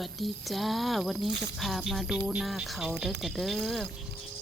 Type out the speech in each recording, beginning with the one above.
วัสดีจ้า วันนี้จะพามาดูนาเขาเด้อจ้ะเด้อ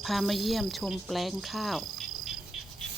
พามาเยี่ยมชมแปลงข้าว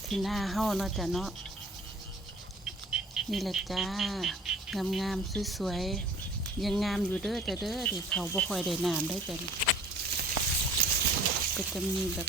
ที่หน้าเฮ้าเนาะจ้ะเนาะนี่แหละจ้างามงามๆสวยๆยังงามอยู่เด้อจ้ะเด้อที่เขาบ่ค่อยได้น้ำได้จ้ะก็จะมีแบบ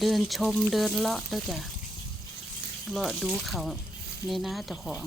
เดินชมเดินเลาะเด้อจ้ะเลาะดูเขาในหน้าเจ้าของ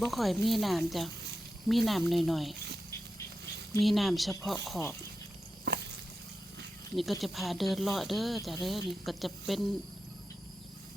บ่ค่อยมีน้ำจ้ะ มีน้ำหน่อยๆ มีน้ำเฉพาะขอบ นี่ก็จะพาเดินเลาะเด้อจ้ะเด้อนี่ก็จะเป็น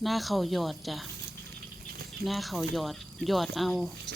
หน้าเขาหยอดจ้ะ หน้าเขาหยอดหยอดเอา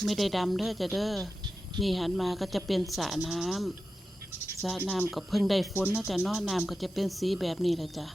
ไม่ได้ดำเด้อจ้ะเด้อ นี่หันมาก็จะเป็นสระน้ำสระน้ำก็เพิ่งได้ฝนนะจ้ะเนาะน้ำก็จะเป็นสีแบบนี้แหละจ้ะ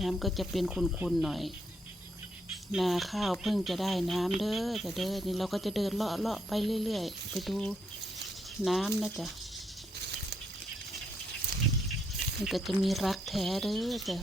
น้ำก็จะเป็นขุ่นๆหน่อย นาข้าวเพิ่งจะได้น้ำเด้อจะเด้อนี่เราก็จะเดินเลาะเลาะไปเรื่อยๆ ไปดูน้ำนะจ๊ะนี่ก็จะมีรักแท้เด้อจ้ะ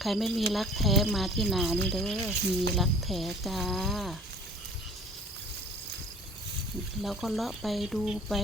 ใครไม่มีรักแท้มาที่นานี่เด้อมีรักแท้จ้าเราก็เลาะไปดูไป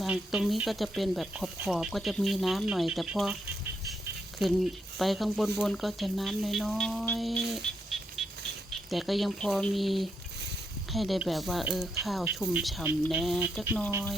บางตรงนี้ก็จะเป็นแบบขอบๆก็จะมีน้ำหน่อย แต่พอขึ้นไปข้างบนบนก็จะน้ำน้อยๆ แต่ก็ยังพอมีให้ได้แบบว่า เออ ข้าวชุ่มฉ่ำแน่จักน้อย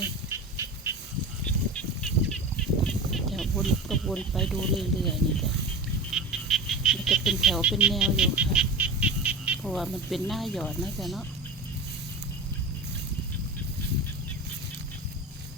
จะวนก็วนไปดูเรื่อยๆนี่จ้ะมันจะเป็นแถวเป็นแนวอยู่ค่ะ เพราะว่ามันเป็นหน้าหยอดนะจ๊ะเนาะ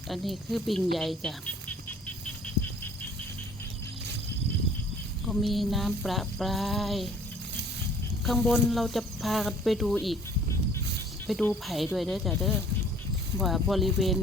อันนี้คือปิงใหญ่จ้ะก็มีน้ำประปราย ข้างบนเราจะพากันไปดูอีก ไปดูไผ่ด้วยเด้อจ้ะเด้อว่าบริเวณ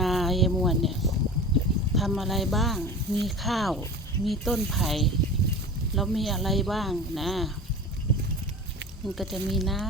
นาเยมวนเนี่ยทำอะไรบ้าง มีข้าว มีต้นไผ่ แล้วมีอะไรบ้างนะ มันก็จะมีน้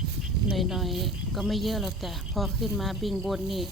ำหน่อยๆ ก็ไม่เยอะหรอกจ้ะ พอขึ้นมาบิงบนนี่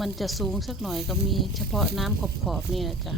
มันจะสูงสักหน่อยก็มีเฉพาะน้ำขอบๆนี่แหละจ้ะ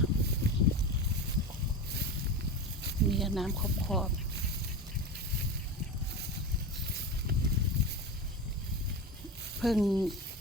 มีน้ำขอบขอบเพิ่ง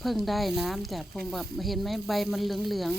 เพิ่งได้น้ำจากผมแบบเห็นไหมใบมันเหลืองเหลือง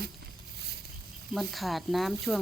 ๆมันขาดน้ำช่วง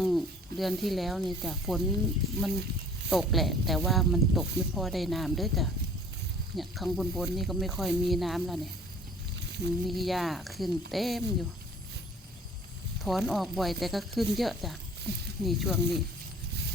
เดือนที่แล้วนี่จ้ะฝนมันตกแหละ แต่ว่ามันตกไม่พอได้น้ำเด้วยจ้ะเนี่ยข้างบนบนนี่ก็ไม่ค่อยมีน้ำแล้วเนี่ยมีหญ้าขึ้นเต็มอยู่ ถอนออกบ่อยแต่ก็ขึ้นเยอะจ้ะนี่ช่วงนี้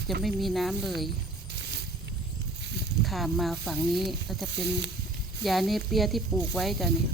จะไม่มีน้ำเลยข้ามมาฝั่งนี้ก็จะเป็น ยาเนเปียที่ปลูกไว้จ้ะนี่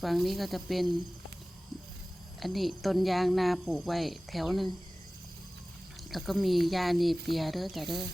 ฝั่งนี้ก็จะเป็น อันนี้ต้นยางนาปลูกไว้แถวหนึ่งแล้วก็มียาเนเปียเด้อจ้ะเด้อ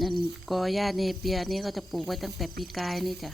นั่นกอหญ้าเนเปียนี่ก็จะปลูกไว้ตั้งแต่ปีกายนี่จ้ะ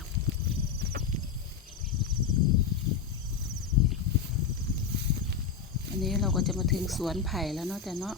อันนี้เราก็จะมาถึงสวนไผ่แล้วเนาะแต่เนาะ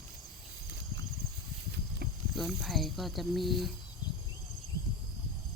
สวนไผ่ก็จะมี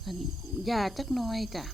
อันหญ้าจักน้อยจ้ะ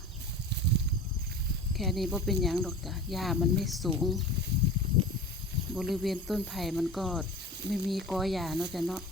แค่นี้บ่เป็นหยังดอกจ้ะหญ้ามันไม่สูง บริเวณต้นไผ่มันก็ไม่มีกอหญ้าเนาะจ้ะเนาะ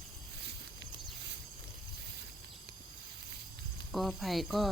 กอไผ่ก็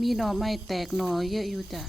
มีหน่อไม้แตกหน่อเยอะอยู่จ้ะ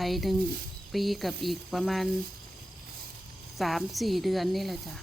ไผ่หนึ่งปีกับอีกประมาณสามสี่เดือนนี่แหละจ้ะ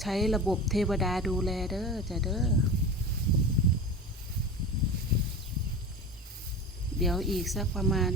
ใช้ระบบเทวดาดูแลเด้อจ้ะเด้อ เดี๋ยวอีกสักประมาณ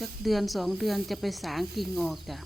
สักเดือนสองเดือนจะไปสางกิ่งออกจ้ะ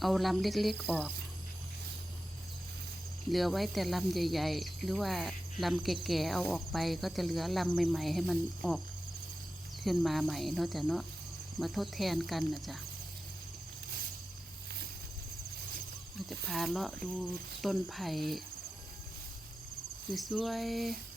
เอาลำเล็กๆออก เหลือไว้แต่ลำใหญ่ ๆ หรือว่าลำแก่ๆเอาออกไปก็จะเหลือลำใหม่ ๆ ให้มันออกขึ้นมาใหม่เนาะจ้ะเนาะมาทดแทนกันนะจ๊ะเราจะพาเลาะดูต้นไผ่สวยๆ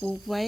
ปลูกไว้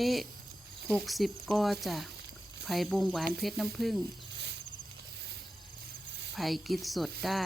หกสิบกอจ้ะไผ่บงหวานเพชรน้ำผึ้งไผ่กินสดได้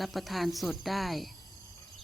รับประทานสดได้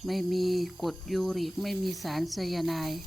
ไม่มีกรดยูริก ไม่มีสารไซยาไนด์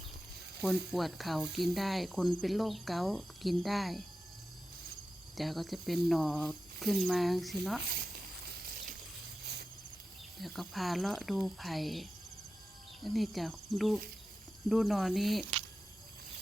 คนปวดเข่ากินได้ คนเป็นโรคเกาต์กินได้แต่ก็จะเป็นหนอขึ้นมาสิเนาะเดี๋ยวก็พาเลาะดูไผ่อันนี้จะดูดูหนอนี้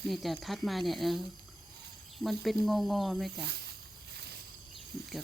นี่จะทัดมาเนี่ยเออมันเป็นงองอไหมจ๊ะ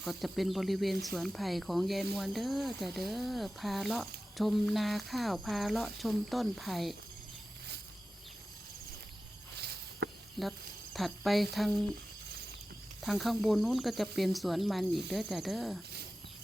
ก็จะเป็นบริเวณสวนไผ่ของยายมวนเด้อจะเด้อพาเลาะชมนาข้าวพาเลาะชมต้นไผ่แล้วถัดไปทางทางข้างบนนู้นก็จะเป็นสวนมันอีกเด้อจ้ะเด้อ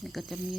นี่ก็จะมี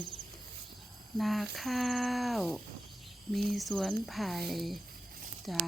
นาข้าว มีสวนไผ่จ้า